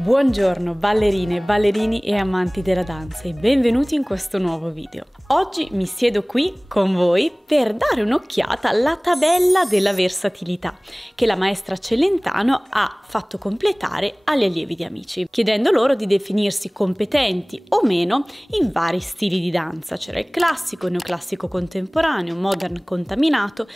Buongiorno ballerine, ballerini e amanti della danza e benvenuti in questo nuovo video. Oggi mi siedo qui con voi per dare un'occhiata alla tabella della versatilità che la maestra Celentano ha fatto completare agli allievi di amici, chiedendo loro di definirsi competenti o meno in vari stili di danza. C'era il classico, il neoclassico contemporaneo, modern contaminato,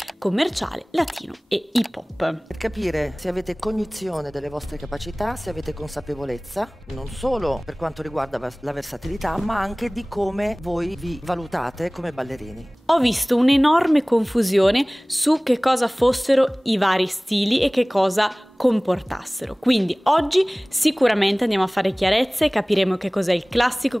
commerciale, latino e hip hop. Per capire se avete cognizione delle vostre capacità, se avete consapevolezza consapevolezza, non solo per quanto riguarda la versatilità, ma anche di come voi vi valutate come ballerini. Ho visto un'enorme confusione su che cosa fossero i vari stili e che cosa comportassero. Quindi oggi sicuramente andiamo a fare chiarezza e capiremo che cos'è il classico,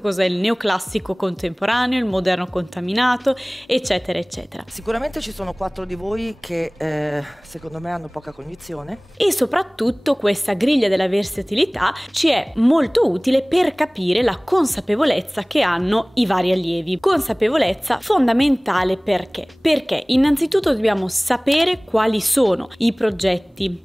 cos'è il neoclassico contemporaneo, il moderno contaminato, eccetera, eccetera. Sicuramente ci sono quattro di voi che eh, secondo me hanno poca cognizione. E soprattutto questa griglia della versatilità ci è molto utile per capire la consapevolezza che hanno i vari allievi. Consapevolezza fondamentale perché? Perché innanzitutto dobbiamo sapere quali sono i progetti,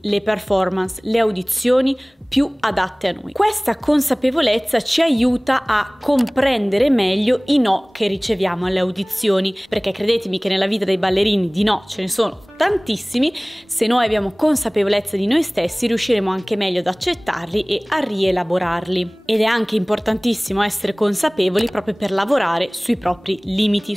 le performance, performance, le audizioni più adatte a noi. Questa consapevolezza ci aiuta a comprendere meglio i no che riceviamo alle audizioni, perché credetemi che nella vita dei ballerini di no ce ne sono tantissimi, se noi abbiamo consapevolezza di noi stessi riusciremo anche meglio ad accettarli e a rielaborarli. Ed è anche importantissimo essere consapevoli proprio per lavorare sui propri limiti,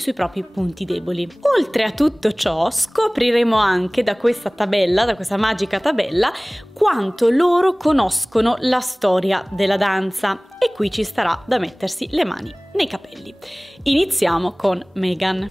sui propri punti deboli. Oltre a tutto ciò, scopriremo anche da questa tabella, da questa magica tabella, quanto loro conoscono la storia della danza e qui ci starà da mettersi le mani nei capelli. Iniziamo con Megan.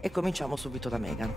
E cominciamo subito da Megan.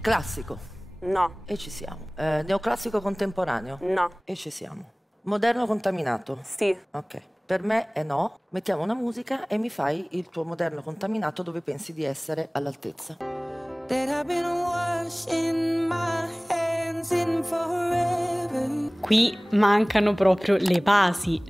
Classico. No. E ci siamo. Eh, neoclassico contemporaneo. No. E ci siamo. Moderno contaminato. Sì. Ok. Per me è no. Mettiamo una musica e mi fai il tuo moderno contaminato dove pensi di essere all'altezza. Qui mancano proprio le basi.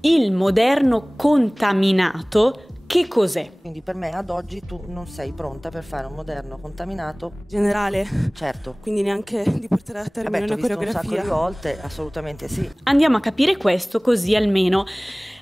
Il moderno contaminato che cos'è? Quindi per me ad oggi tu non sei pronta per fare un moderno contaminato generale. Certo. Quindi neanche di portare a termine Vabbè, una coreografia. un sacco di volte, assolutamente sì. Andiamo a capire questo così almeno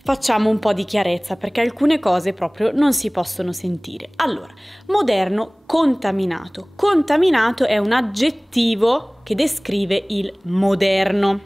facciamo un po' di chiarezza perché alcune cose proprio non si possono sentire. Allora, moderno contaminato. Contaminato è un aggettivo che descrive il moderno.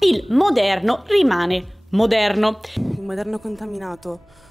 Il moderno rimane moderno. Il moderno contaminato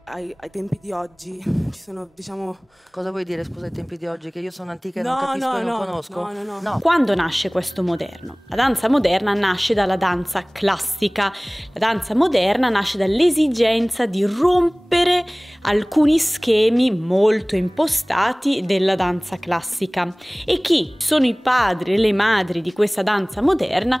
ai, ai, tempi di oggi ci sono, diciamo... Cosa vuoi dire, scusa, ai tempi di oggi? Che io sono antica e no, non capisco no, e non no, conosco? No, no, no. Quando nasce questo moderno? La danza moderna nasce dalla danza classica. La danza moderna nasce dall'esigenza di rompere alcuni schemi molto impostati della danza classica. E chi sono i padri e le madri di questa danza moderna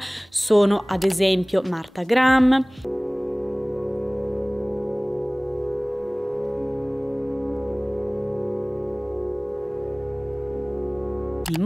sono ad esempio Martha Graham,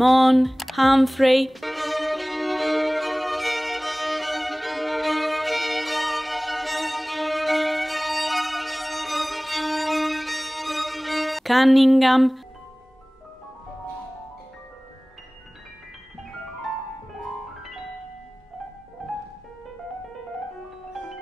Dimon, Humphrey. Cunningham.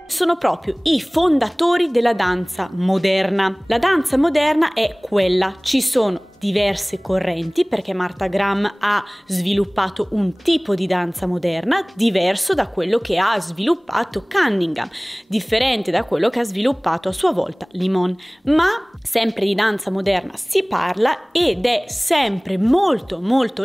sono proprio i fondatori della danza moderna. La danza moderna è quella, ci sono diverse correnti perché Martha Graham ha sviluppato un tipo di danza moderna diverso da quello che ha sviluppato Cunningham, differente da quello che ha sviluppato a sua volta Limon, ma sempre di danza moderna si parla ed è sempre molto molto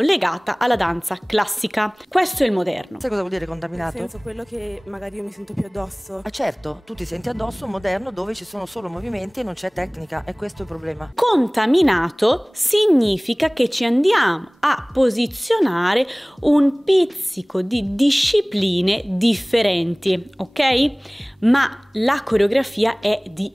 legata alla danza classica. Questo è il moderno. Sai cosa vuol dire contaminato? Nel senso quello che magari io mi sento più addosso. Ah certo, tu ti senti addosso un moderno dove ci sono solo movimenti e non c'è tecnica, e questo è il problema. Contaminato significa che ci andiamo a posizionare un pizzico di discipline differenti, ok? Ma la coreografia è di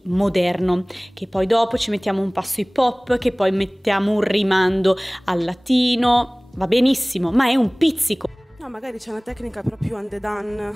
moderno, che poi dopo ci mettiamo un passo hip hop, che poi mettiamo un rimando al latino, va benissimo, ma è un pizzico. No, magari c'è una tecnica proprio underdone.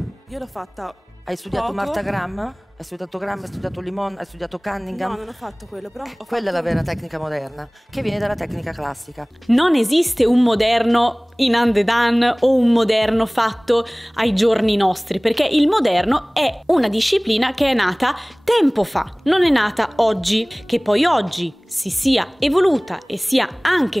Io l'ho fatta hai studiato Poco. Marta Graham? Hai studiato Graham, hai studiato Limon, hai studiato Cunningham? No, non ho fatto quello, però ho Eh, Quella è la fatto- vera tecnica moderna, che viene dalla tecnica classica. Non esiste un moderno in Andedan o un moderno fatto ai giorni nostri, perché il moderno è una disciplina che è nata tempo fa, non è nata oggi. Che poi oggi si sia evoluta e sia anche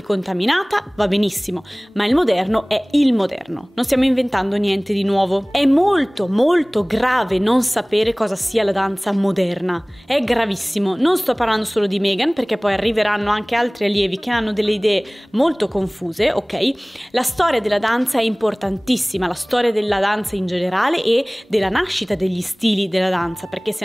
contaminata va benissimo, ma il moderno è il moderno. Non stiamo inventando niente di nuovo. È molto molto grave non sapere cosa sia la danza moderna. È gravissimo. Non sto parlando solo di Megan perché poi arriveranno anche altri allievi che hanno delle idee molto confuse, ok? La storia della danza è importantissima, la storia della danza in generale e della nascita degli stili della danza, perché se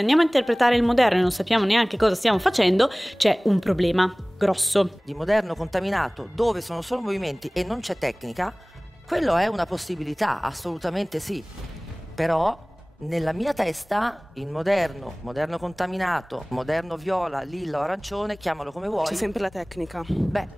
andiamo a interpretare il moderno e non sappiamo neanche cosa stiamo facendo, c'è un problema grosso. Di moderno contaminato, dove sono solo movimenti e non c'è tecnica, quello è una possibilità, assolutamente sì. Però nella mia testa il moderno, moderno contaminato, moderno viola, lilla o arancione, chiamalo come vuoi. C'è sempre la tecnica. Beh,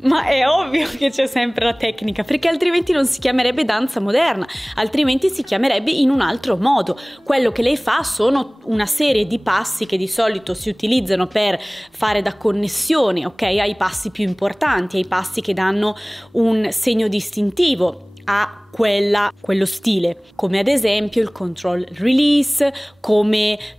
Ma è ovvio che c'è sempre la tecnica, perché altrimenti non si chiamerebbe danza moderna, altrimenti si chiamerebbe in un altro modo. Quello che lei fa sono una serie di passi che di solito si utilizzano per fare da connessione, ok, ai passi più importanti, ai passi che danno un segno distintivo a quella, quello stile, come ad esempio il control release, come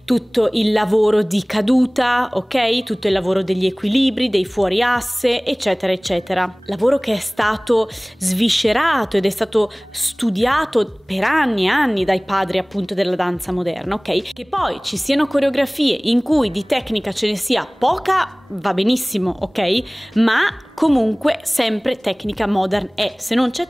tutto il lavoro di caduta, ok? Tutto il lavoro degli equilibri, dei fuori asse, eccetera, eccetera. Lavoro che è stato sviscerato ed è stato studiato per anni e anni dai padri appunto della danza moderna, ok? Che poi ci siano coreografie in cui di tecnica ce ne sia poca, va benissimo, ok? Ma comunque sempre tecnica modern è. Se non c'è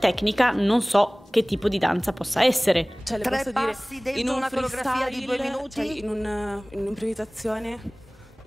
tecnica non so che tipo di danza possa essere. Cioè, le Tre posso dire, in un una coreografia di due minuti? cioè, in, un- in un'improvvisazione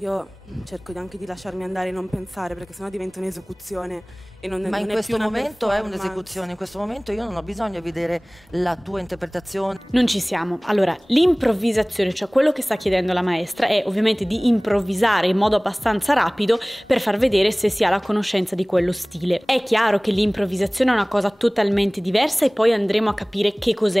io cerco anche di lasciarmi andare e non pensare perché sennò diventa un'esecuzione e non, ma non in è questo momento è un'esecuzione, in questo momento io non ho bisogno di vedere la tua interpretazione. Non ci siamo. Allora, l'improvvisazione, cioè quello che sta chiedendo la maestra, è ovviamente di improvvisare in modo abbastanza rapido per far vedere se si ha la conoscenza di quello stile. È chiaro che l'improvvisazione è una cosa totalmente diversa e poi andremo a capire che cos'è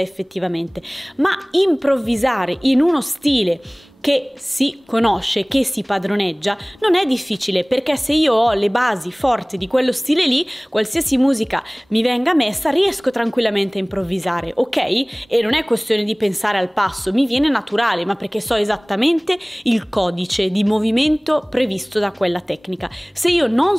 effettivamente. Ma improvvisare in uno stile che si conosce, che si padroneggia, non è difficile perché se io ho le basi forti di quello stile lì, qualsiasi musica mi venga messa, riesco tranquillamente a improvvisare, ok? E non è questione di pensare al passo, mi viene naturale, ma perché so esattamente il codice di movimento previsto da quella tecnica. Se io non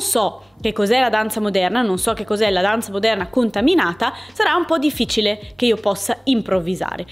so che cos'è la danza moderna, non so che cos'è la danza moderna contaminata, sarà un po' difficile che io possa improvvisare.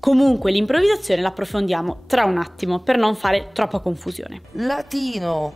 Comunque l'improvvisazione la approfondiamo tra un attimo per non fare troppa confusione. Latino,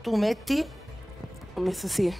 tu metti, Ho messo sì.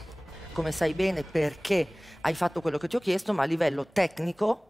come sai bene, perché hai fatto quello che ti ho chiesto, ma a livello tecnico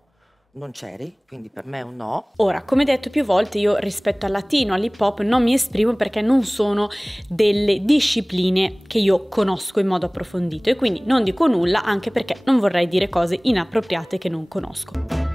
non c'eri, quindi per me è un no. Ora, come detto più volte, io rispetto al latino, all'hip hop non mi esprimo perché non sono delle discipline che io conosco in modo approfondito e quindi non dico nulla anche perché non vorrei dire cose inappropriate che non conosco.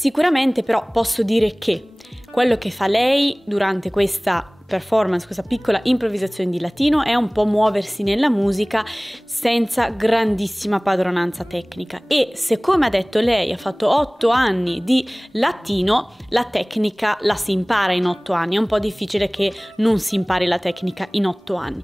Sicuramente però posso dire che quello che fa lei durante questa performance, questa piccola improvvisazione di latino è un po' muoversi nella musica senza grandissima padronanza tecnica e se come ha detto lei ha fatto otto anni di latino, la tecnica la si impara in otto anni, è un po' difficile che non si impari la tecnica in otto anni.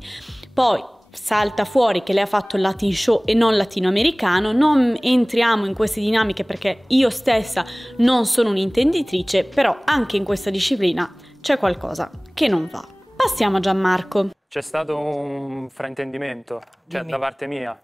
Poi salta fuori che lei ha fatto il Latin show e non latinoamericano, non entriamo in queste dinamiche perché io stessa non sono un'intenditrice, però anche in questa disciplina c'è qualcosa che non va. Passiamo a Gianmarco. C'è stato un fraintendimento, cioè Dimmi. da parte mia.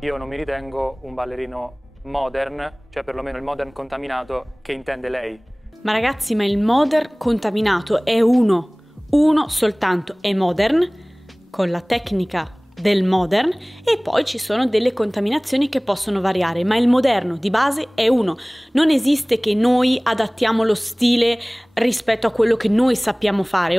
Io non mi ritengo un ballerino modern, cioè perlomeno il modern contaminato che intende lei. Ma ragazzi, ma il modern contaminato è uno, uno soltanto, è modern con la tecnica del modern e poi ci sono delle contaminazioni che possono variare, ma il moderno di base è uno. Non esiste che noi adattiamo lo stile rispetto a quello che noi sappiamo fare,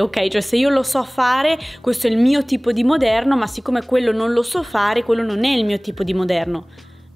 ok? Cioè se io lo so fare, questo è il mio tipo di moderno, ma siccome quello non lo so fare, quello non è il mio tipo di moderno.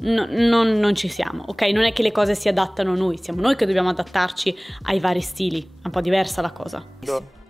No- non, non ci siamo, ok? Non è che le cose si adattano a noi, siamo noi che dobbiamo adattarci ai vari stili. È un po' diversa la cosa.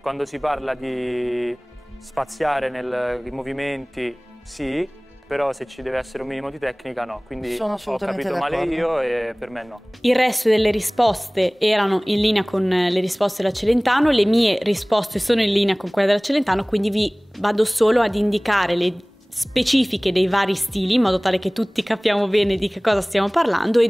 Quando, si parla di spaziare nei movimenti, sì, però se ci deve essere un minimo di tecnica no, quindi Sono ho capito male io e per me no. Il resto delle risposte erano in linea con le risposte della Celentano, le mie risposte sono in linea con quelle della Celentano, quindi vi vado solo ad indicare le specifiche dei vari stili in modo tale che tutti capiamo bene di che cosa stiamo parlando e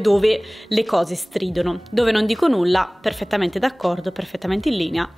dove le cose stridono. Dove non dico nulla, perfettamente d'accordo, perfettamente in linea,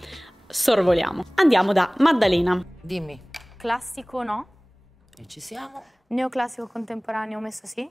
sorvoliamo. Andiamo da Maddalena. Dimmi, Classico no, e ci siamo? neoclassico contemporaneo messo sì.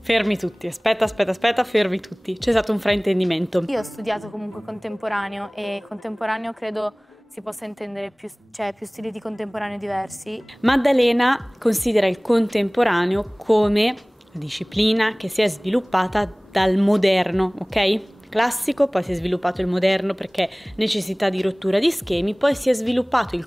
Fermi tutti, aspetta, aspetta, aspetta, fermi tutti. C'è stato un fraintendimento. Io ho studiato comunque contemporaneo e contemporaneo credo si possa intendere più, cioè, più stili di contemporaneo diversi. Maddalena considera il contemporaneo come una disciplina che si è sviluppata dal moderno, ok? Classico, poi si è sviluppato il moderno perché necessità di rottura di schemi, poi si è sviluppato il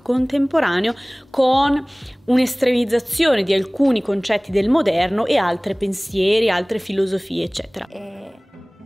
contemporaneo con un'estremizzazione di alcuni concetti del moderno e altri pensieri, altre filosofie, eccetera. E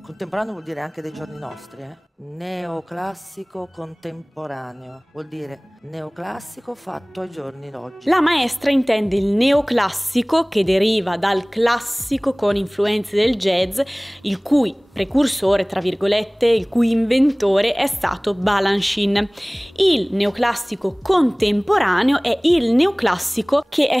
Contemporaneo vuol dire anche dei giorni nostri, eh? Neoclassico contemporaneo vuol dire neoclassico fatto ai giorni d'oggi. La maestra intende il neoclassico che deriva dal classico con influenze del jazz, il cui precursore, tra virgolette, il cui inventore è stato Balanchine. Il neoclassico contemporaneo è il neoclassico che è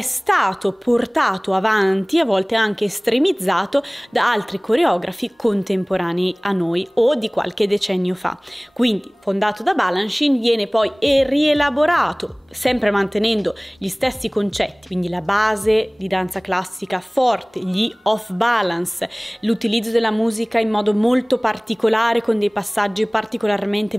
stato portato avanti, a volte anche estremizzato, da altri coreografi contemporanei a noi o di qualche decennio fa. Quindi, fondato da Balanchine, viene poi rielaborato, sempre mantenendo gli stessi concetti, quindi la base di danza classica forte, gli off balance, l'utilizzo della musica in modo molto particolare con dei passaggi particolarmente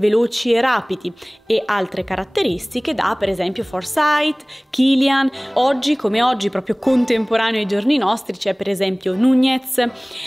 veloci e rapidi e altre caratteristiche da per esempio Forsyth, Killian, oggi come oggi proprio contemporaneo ai giorni nostri c'è per esempio Nunez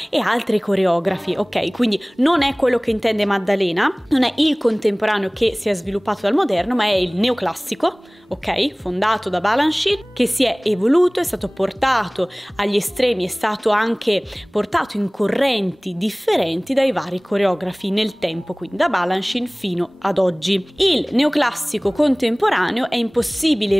e altri coreografi, ok? Quindi non è quello che intende Maddalena, non è il contemporaneo che si è sviluppato dal moderno, ma è il neoclassico, ok? Fondato da Balanchine, che si è evoluto, è stato portato agli estremi, è stato anche portato in correnti differenti dai vari coreografi nel tempo, quindi da Balanchine fino ad oggi. Il neoclassico contemporaneo è impossibile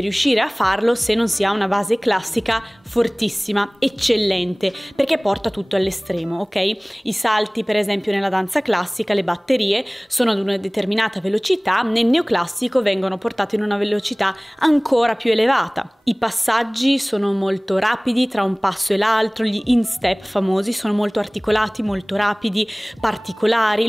riuscire a farlo se non si ha una base classica fortissima, eccellente, perché porta tutto all'estremo, ok? I salti, per esempio, nella danza classica, le batterie sono ad una determinata velocità, nel neoclassico vengono portate in una velocità ancora più elevata. I passaggi sono molto rapidi tra un passo e l'altro, gli in-step famosi sono molto articolati, molto rapidi, particolari,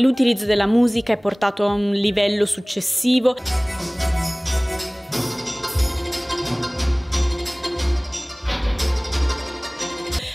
l'utilizzo della musica è portato a un livello successivo.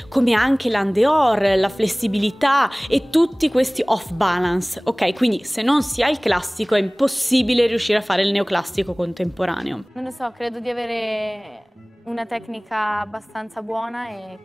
Come anche l'andeor, la flessibilità e tutti questi off balance. Ok, quindi se non si ha il classico è impossibile riuscire a fare il neoclassico contemporaneo. non lo so, credo di avere una tecnica abbastanza buona e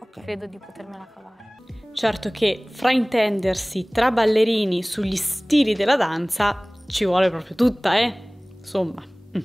Ok. credo di potermela cavare. Certo che fraintendersi tra ballerini sugli stili della danza ci vuole proprio tutta, eh? Insomma, mm.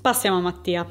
passiamo a Mattia.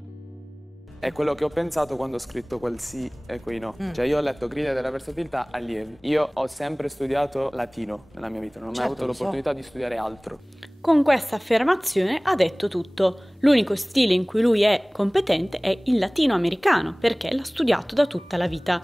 È quello che ho pensato quando ho scritto quel sì e quei no. Cioè io ho letto griglia della versatilità allievi. Io ho sempre studiato latino nella mia vita, non ho mai Certo, avuto lo so. l'opportunità di studiare altro. Con questa affermazione ha detto tutto. L'unico stile in cui lui è competente è il latinoamericano, perché l'ha studiato da tutta la vita.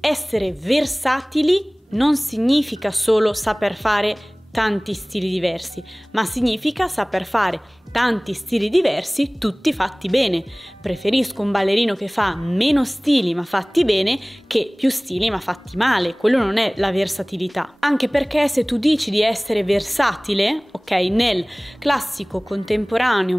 Essere versatili non significa solo saper fare tanti stili diversi, ma significa saper fare tanti stili diversi tutti fatti bene. Preferisco un ballerino che fa meno stili ma fatti bene che più stili ma fatti male. Quello non è la versatilità. Anche perché se tu dici di essere versatile, ok, nel classico contemporaneo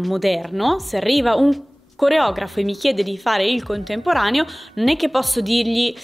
moderno, se arriva un coreografo e mi chiede di fare il contemporaneo, non è che posso dirgli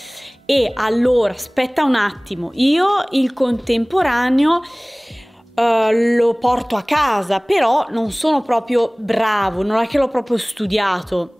e allora aspetta un attimo, io il contemporaneo eh, lo porto a casa, però non sono proprio bravo, non è che l'ho proprio studiato.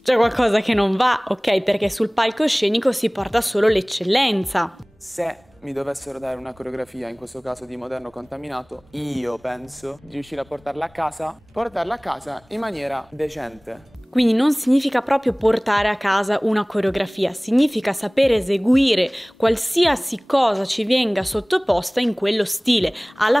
C'è qualcosa che non va, ok? Perché sul palcoscenico si porta solo l'eccellenza. Se mi dovessero dare una coreografia, in questo caso di moderno contaminato, io penso di riuscire a portarla a casa, portarla a casa in maniera decente. Quindi non significa proprio portare a casa una coreografia, significa sapere eseguire qualsiasi cosa ci venga sottoposta in quello stile, alla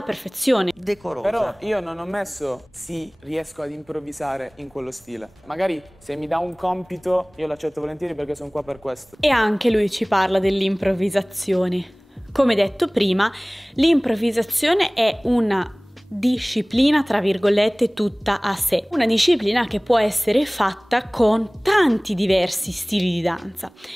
perfezione. Decorosa. Però io non ho messo sì, riesco ad improvvisare in quello stile. Magari se mi dà un compito io l'accetto volentieri perché sono qua per questo. E anche lui ci parla dell'improvvisazione. Come detto prima, l'improvvisazione è una disciplina, tra virgolette, tutta a sé. Una disciplina che può essere fatta con tanti diversi stili di danza.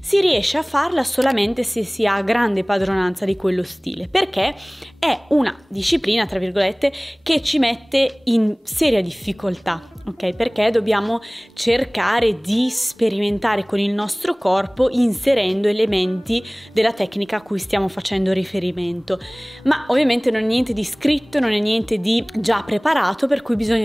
Si riesce a farla solamente se si ha grande padronanza di quello stile, perché è una disciplina, tra virgolette, che ci mette in seria difficoltà, ok? Perché dobbiamo cercare di sperimentare con il nostro corpo inserendo elementi della tecnica a cui stiamo facendo riferimento. Ma ovviamente non è niente di scritto, non è niente di già preparato, per cui bisogna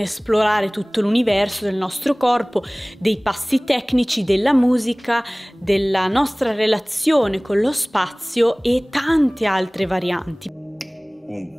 esplorare tutto l'universo del nostro corpo, dei passi tecnici, della musica, della nostra relazione con lo spazio e tante altre varianti. Boom.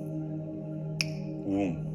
Boom.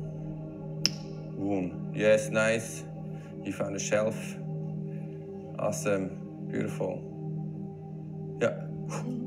Boom. Yes, nice. You found a shelf. Awesome. Beautiful. Yeah.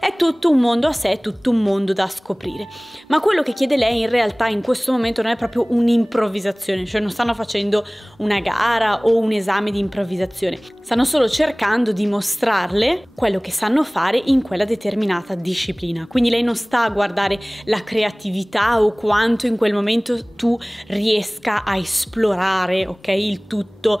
È tutto un mondo a sé, tutto un mondo da scoprire. Ma quello che chiede lei in realtà in questo momento non è proprio un'improvvisazione, cioè non stanno facendo una gara o un esame di improvvisazione, stanno solo cercando di mostrarle quello che sanno fare in quella determinata disciplina. Quindi lei non sta a guardare la creatività o quanto in quel momento tu riesca a esplorare, ok, il tutto,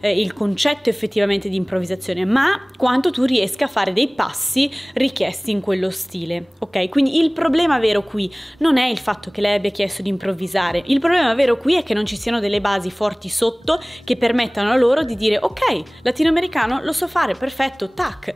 eh, il concetto effettivamente di improvvisazione, ma quanto tu riesca a fare dei passi richiesti in quello stile, ok? Quindi il problema vero qui non è il fatto che lei abbia chiesto di improvvisare, il problema vero qui è che non ci siano delle basi forti sotto che permettano a loro di dire ok, latinoamericano lo so fare, perfetto, tac.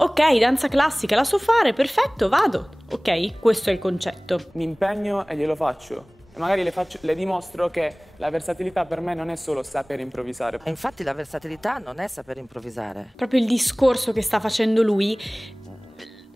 Ok, danza classica la so fare, perfetto, vado. Ok, questo è il concetto. Mi impegno e glielo faccio. E magari le, faccio, le dimostro che la versatilità per me non è solo saper improvvisare. Infatti la versatilità non è saper improvvisare. Proprio il discorso che sta facendo lui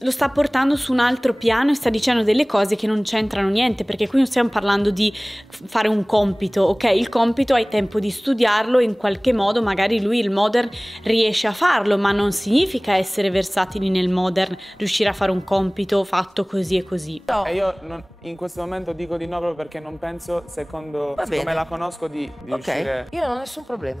lo sta portando su un altro piano e sta dicendo delle cose che non c'entrano niente, perché qui non stiamo parlando di fare un compito, ok? Il compito hai tempo di studiarlo e in qualche modo magari lui il modern riesce a farlo, ma non significa essere versatili nel modern, riuscire a fare un compito fatto così e così. No. E io non, in questo momento dico di no proprio perché non penso, secondo come la conosco, di, di okay. riuscire... Io non ho nessun problema.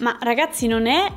Ma ragazzi non è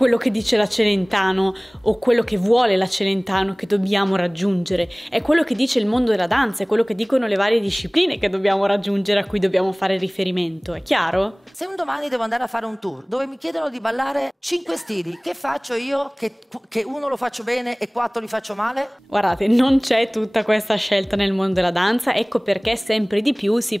quello che dice la Celentano o quello che vuole la Celentano che dobbiamo raggiungere, è quello che dice il mondo della danza, è quello che dicono le varie discipline che dobbiamo raggiungere, a cui dobbiamo fare riferimento, è chiaro? Se un domani devo andare a fare un tour dove mi chiedono di ballare cinque stili, che faccio io che, che uno lo faccio bene e quattro li faccio male? Guardate, non c'è tutta questa scelta nel mondo della danza, ecco perché sempre di più si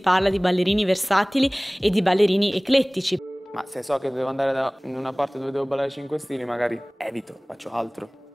parla di ballerini versatili e di ballerini eclettici. Ma se so che devo andare da, in una parte dove devo ballare 5 stili, magari evito, faccio altro.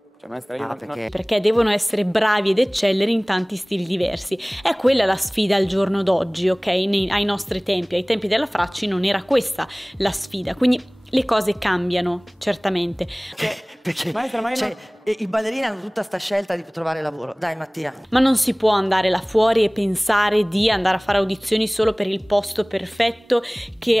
Cioè, maestra, io ah, non, perché? Non... perché devono essere bravi ed eccellere in tanti stili diversi. È quella la sfida al giorno d'oggi, ok? Nei, ai nostri tempi, ai tempi della Fracci non era questa la sfida. Quindi le cose cambiano, certamente. Cioè, perché Maestra, ma cioè, non... i ballerini hanno tutta questa scelta di trovare lavoro. Dai Mattia. Ma non si può andare là fuori e pensare di andare a fare audizioni solo per il posto perfetto che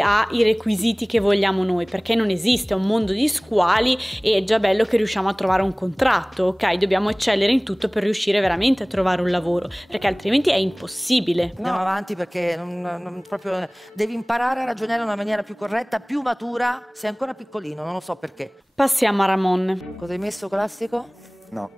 ha i requisiti che vogliamo noi, perché non esiste, è un mondo di squali e è già bello che riusciamo a trovare un contratto, ok? Dobbiamo eccellere in tutto per riuscire veramente a trovare un lavoro, perché altrimenti è impossibile. Andiamo avanti perché non, non proprio, devi imparare a ragionare in una maniera più corretta, più matura sei ancora piccolino, non lo so perché. Passiamo a Ramon. Cosa hai messo classico? No.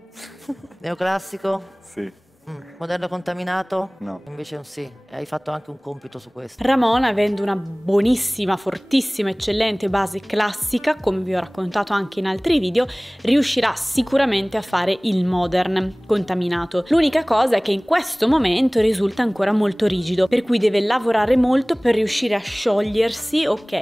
Neoclassico? Sì. Mm. Moderno contaminato? No. Invece un sì. Hai fatto anche un compito su questo. Ramon, avendo una buonissima, fortissima, eccellente base classica, come vi ho raccontato anche in altri video, riuscirà sicuramente a fare il modern contaminato. L'unica cosa è che in questo momento risulta ancora molto rigido, per cui deve lavorare molto per riuscire a sciogliersi, ok?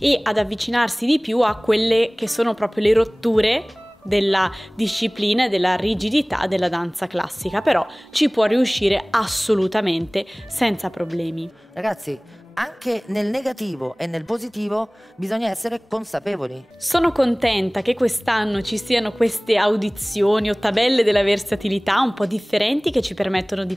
E ad avvicinarsi di più a quelle che sono proprio le rotture della disciplina e della rigidità della danza classica, però ci può riuscire assolutamente senza problemi. Ragazzi, anche nel negativo e nel positivo bisogna essere consapevoli. Sono contenta che quest'anno ci siano queste audizioni o tabelle della versatilità un po' differenti che ci permettono di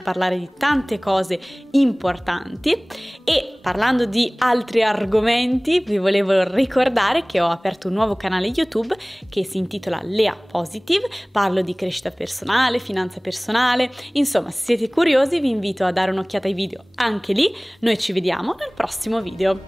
parlare di tante cose importanti. E parlando di altri argomenti vi volevo ricordare che ho aperto un nuovo canale YouTube che si intitola Lea Positive, parlo di crescita personale, finanza personale, insomma se siete curiosi vi invito a dare un'occhiata ai video anche lì, noi ci vediamo nel prossimo video.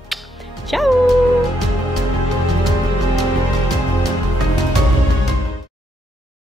Ciao!